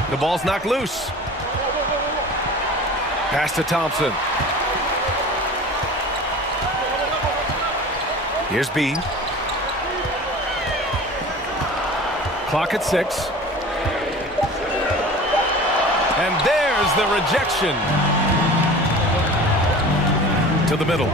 The ball's knocked loose. Pass to Thompson. Here's B. Clock at six. And there's the rejection. To the middle.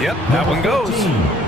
Yep, that one goes.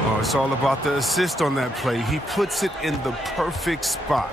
Oh, it's all about the assist on that play. He puts it in the perfect spot.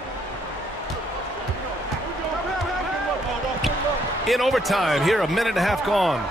In overtime, here a minute and a half gone.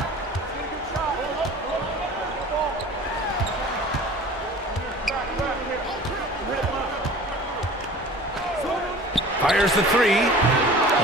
Fires the three.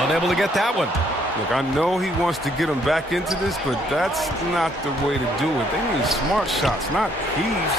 Unable to get that one. Look, I know he wants to get him back into this, but that's not the way to do it. They need smart shots, not heaves.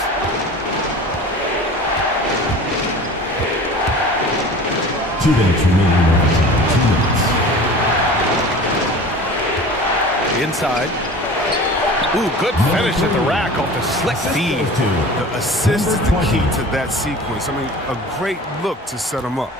Two minutes remaining. Two minutes. Inside. Ooh, good finish at the rack off the slick feed. The assist is the key to that sequence. I mean, a great look to set him up.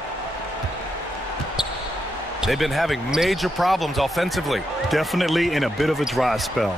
They've been having major problems offensively. Definitely in a bit of a dry spell.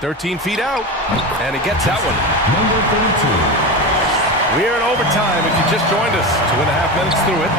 13 feet out, and he gets that one. Number 32. We're in overtime if you just joined us. Two and a half minutes through it.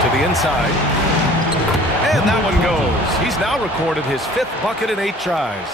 To the inside. And that one goes. He's now recorded his fifth bucket in eight tries.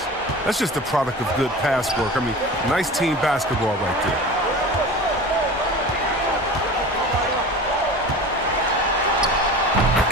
That's just the product of good pass work. I mean, nice team basketball right there.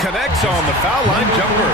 Connects on the foul line jumper.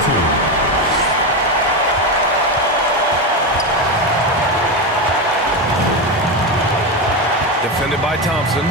Defended by Thompson.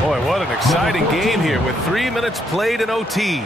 Boy, what an exciting game here with three minutes played in OT.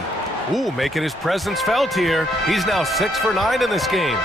Ooh, making his presence felt here. He's now six for nine in this game.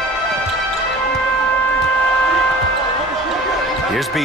Here's B.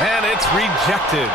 And it's rejected.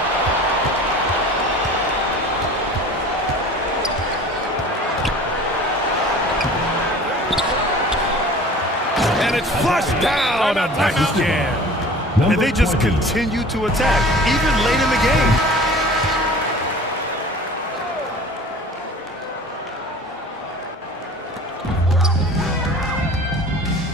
And it's flushed down. A jam. And they just continue to attack, even late in the game.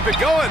Keep it going?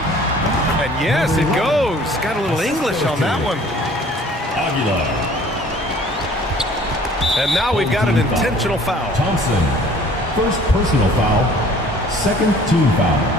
And yes, it goes. Got a little English on that one. Aguilar. And now we've got an intentional foul. Thompson. First personal foul. Second team foul.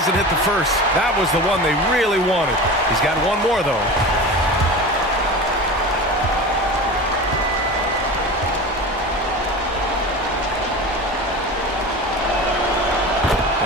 Doesn't hit the first. That was the one they really wanted. He's got one more, though.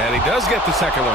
And he does get the second one.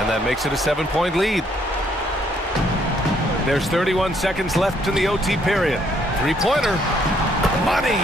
And that makes it a seven-point lead. There's 31 seconds left in the OT period. Three-pointer. Money.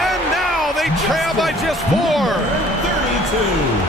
And now they trail by just four.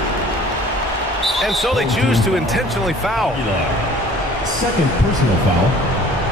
32. And so they choose to intentionally foul. Second personal foul.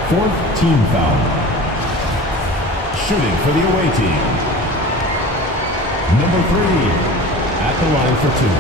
Fourth team foul. Shooting for the away team. Number three. At the line for two.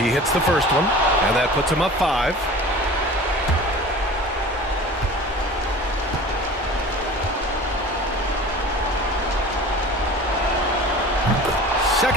He hits the first one, and that puts him up five.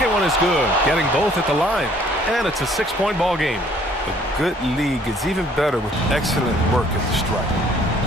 Second one is good, getting both at the line. And it's a six-point ball game. A good league is even better with excellent work at the stripe.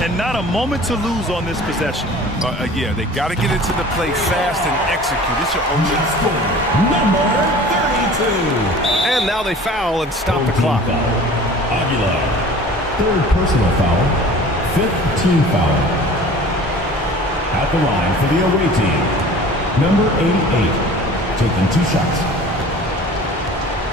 And not a moment to lose on this possession. Uh, uh, yeah, they got to get into the play fast and execute. It's your only score. Number 32. And now they foul and stop the clock. foul. Aguilar. Third personal foul. Fifth team foul. At the line for the away team. Number 88. Taking two shots.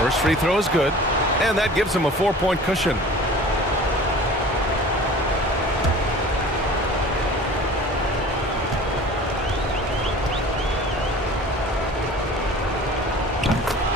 First free throw is good, and that gives him a four-point cushion.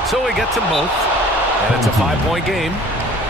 So he gets them both, and it's a five-point game.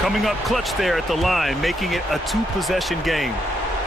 Coming up clutch there at the line, making it a two-possession game.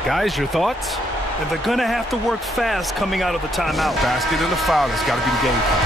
Guys, your thoughts? And they're going to have to work fast coming out of the timeout. basket and the foul has got to be the game plan.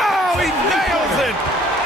Oh, he nails it!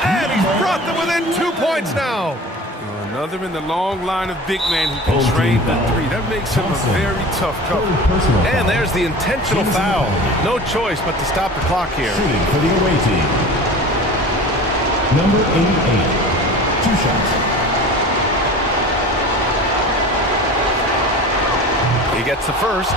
And he's brought them within two points now. Another in the long line of big men who can oh, train the three. That makes him a very tough cover. And there's the intentional foul. No choice but to stop the clock here. Shooting for the away team. Number 88. Two shots. He gets the first,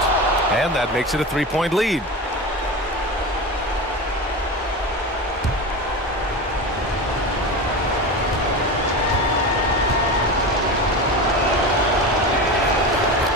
and that makes it a three-point lead.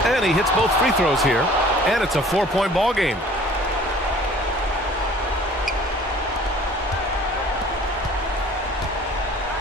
And he hits both free throws here, and it's a four-point ball game.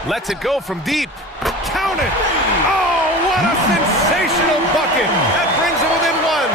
Lets it go from deep. Count it! Oh, what a sensational bucket! That brings it within one.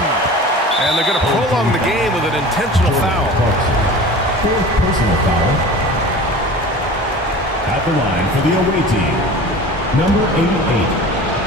And they're going to prolong the game with an intentional foul. Fourth personal foul. At the line for the away team. Number 88.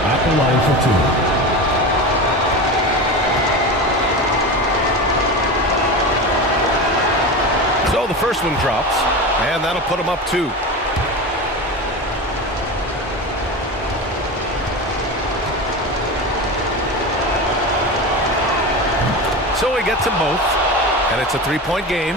At the line for two. So the first one drops, and that'll put them up two. So he gets them both, and it's a three-point game.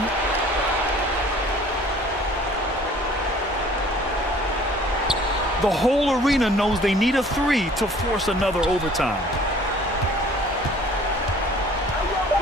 The whole arena knows they need a three to force another overtime.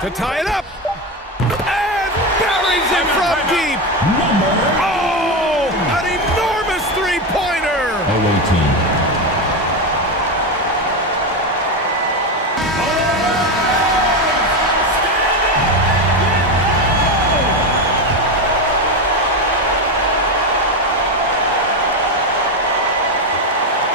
To tie it up. And buries it from deep. Oh,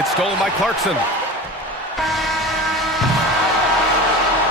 It's stolen by Clarkson.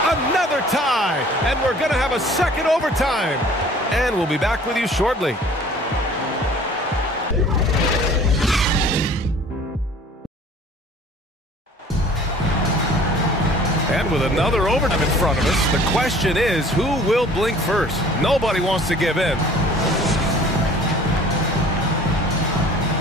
Another tie, and we're going to have a second overtime. And we'll be back with you shortly. And with another overtime in front of us, the question is, who will blink first? Nobody wants to give in.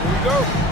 Here we go.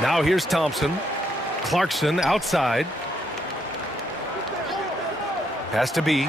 Now here's Thompson. Clarkson outside. Has to be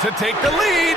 to take the lead.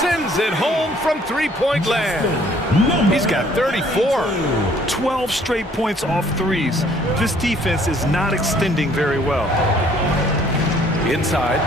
Sends it home from three-point land. He's got 34. 12 straight points off threes. This defense is not extending very well. Inside.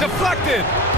Deflected.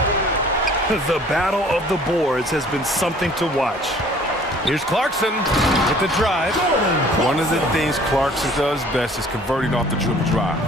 The battle of the boards has been something to watch. Here's Clarkson with the drive. One of the things Clarkson does best is converting off the dribble drive.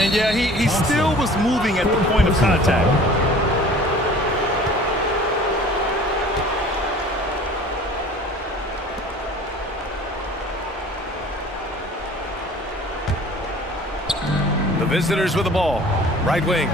And yeah, he, he still was moving at the point of contact. The visitors with the ball. Right wing.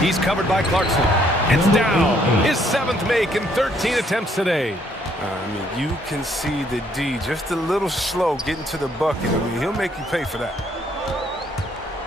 He's covered by Clarkson. It's down. His seventh make in 13 attempts today. Uh, I mean, you can see the D just a little slow getting to the bucket. I mean, he'll make you pay for that.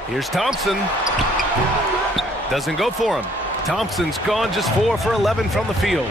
Here's Thompson. Doesn't go for him. Thompson's gone just 4 for 11 from the field.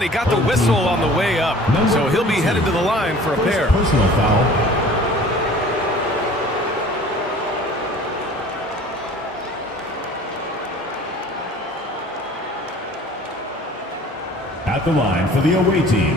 And he got the whistle on the way up. So he'll be headed to the line for a pair. Personal foul. At the line for the away team,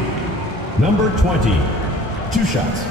number 20. Two shots.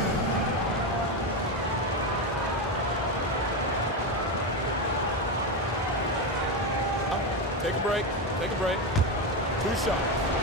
Take a break. Take a break. Two shots.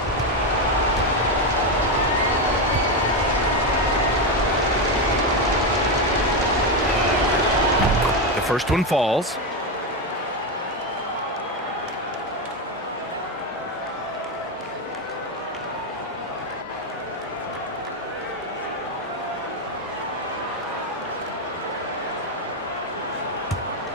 First one falls.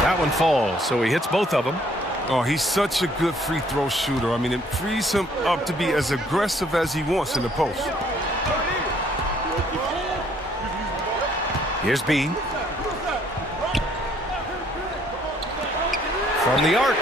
That one falls, so he hits both of them. Oh, he's such a good free throw shooter. I mean, it frees him up to be as aggressive as he wants in the post. Here's B. From the arc.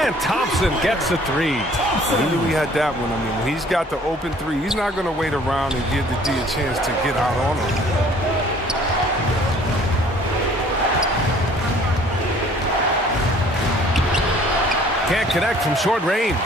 And Thompson gets a three. He knew he had that one. I mean, when he's got the open three, he's not going to wait around and give the D a chance to get out on him. Connect from short range.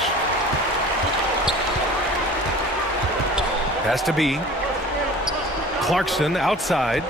Has to be. Clarkson outside.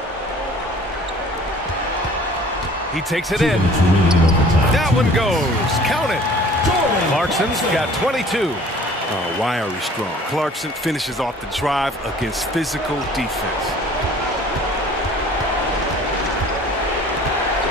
He takes it in. That one goes. Count it. Clarkson's got 22. Uh, wiry strong. Clarkson finishes off the drive against physical defense.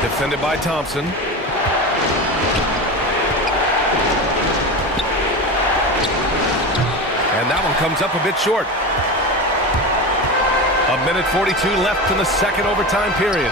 Defended by Thompson. And that one comes up a bit short. A minute 42 left in the second overtime period.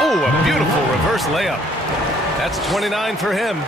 Oh, a beautiful reverse layup. That's 29 for him.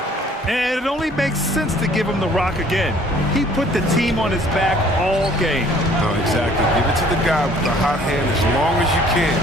And it only makes sense to give him the rock again. He put the team on his back all game. Oh, exactly. Give it to the guy with the hot hand as long as you can.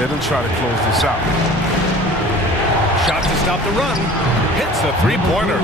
Let him try to close this out. Shot to stop the run. Hits the three-pointer.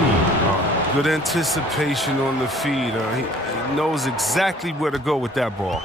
Good anticipation on the feed. Uh, he, he knows exactly where to go with that ball.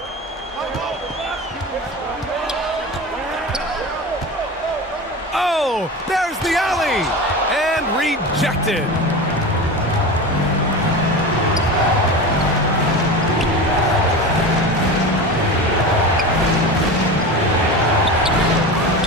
Oh, there's the alley. And rejected.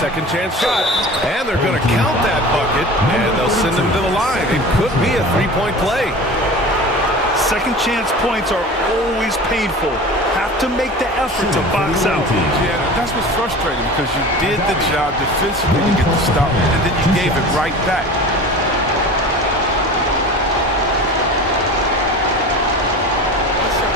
Second chance shot. And they're going to count that bucket. And they'll send him to the line. It could be a three-point play. Second chance points are always painful. Have to make the effort to hmm. box out. Yeah, that's what's frustrating because you did the job defensively to get the stop, and then you gave it right back.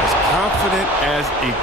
As confident as it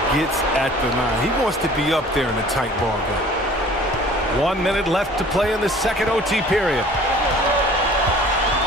at. He wants to be up there in a tight ball game. One minute left to play in the second OT period.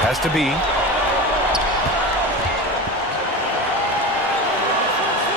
Has to be.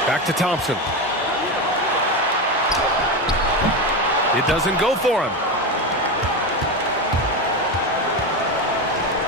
Back to Thompson. It doesn't go for him.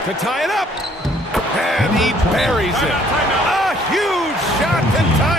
To tie it up. And he buries it. A huge shot to tie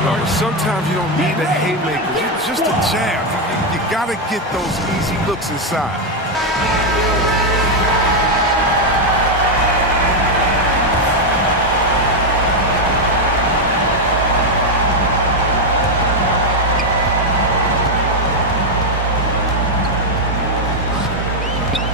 sometimes you don't need a haymaker, ju- just a jab. You, you got to get those easy looks inside.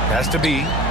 Has to be.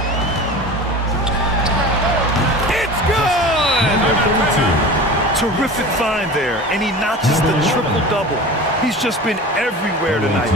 Terrific find there, and he notches the triple-double. He's just been everywhere tonight.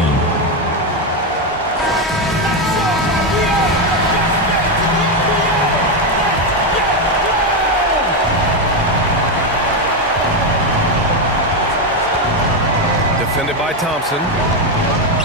Defended by Thompson.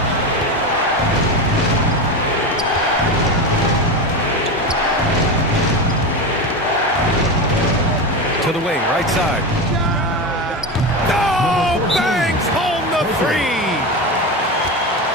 To the wing, right side. Oh, bangs home the three.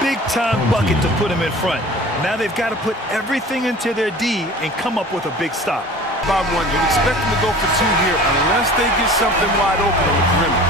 Big time bucket to put him in front. Now they've got to put everything into their D and come up with a big stop. By one, you'd expect them to go for two here unless they get something wide open on the perimeter.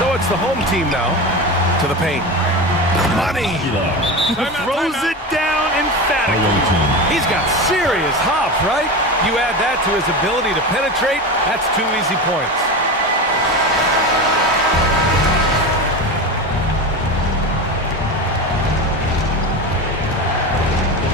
So it's the home team now. To the paint. Money. Throws it down emphatically. He's got serious hops, right? You add that to his ability to penetrate, that's two easy points.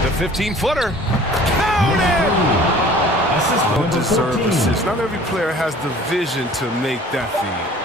The 15-footer. Count it! Don't deserve assists. Not every player has the vision to make that feed.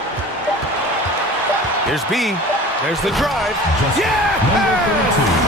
Here's B. There's the drive. Yeah!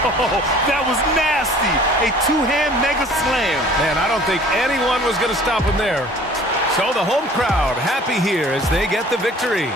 Oh, that was nasty. A two-hand mega slam. Man, I don't think anyone was going to stop him there. So the home crowd happy here as they get the victory.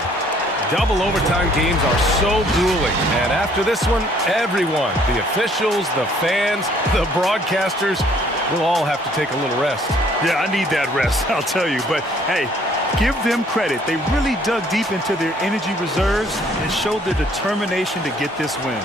Double overtime games are so grueling. And after this one, everyone, the officials, the fans, the broadcasters, we'll all have to take a little rest. Yeah, I need that rest, I'll tell you. But, hey, give them credit. They really dug deep into their energy reserves and showed their determination to get this win.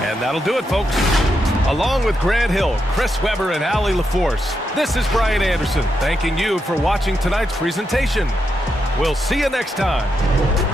And that'll do it, folks. Along with Grant Hill, Chris Webber, and Allie LaForce, this is Brian Anderson thanking you for watching tonight's presentation. We'll see you next time.